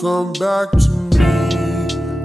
come back to me?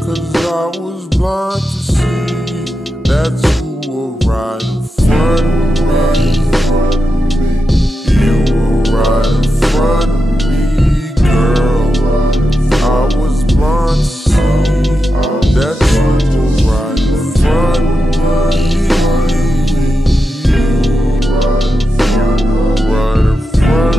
Cause I was blind to see that you were right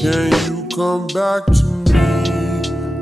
Can you come back to me?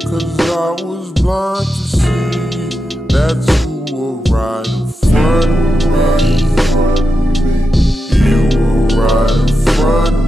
Cause I was blind to see that you were right in front of me. You were right in front of me.